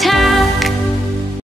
time.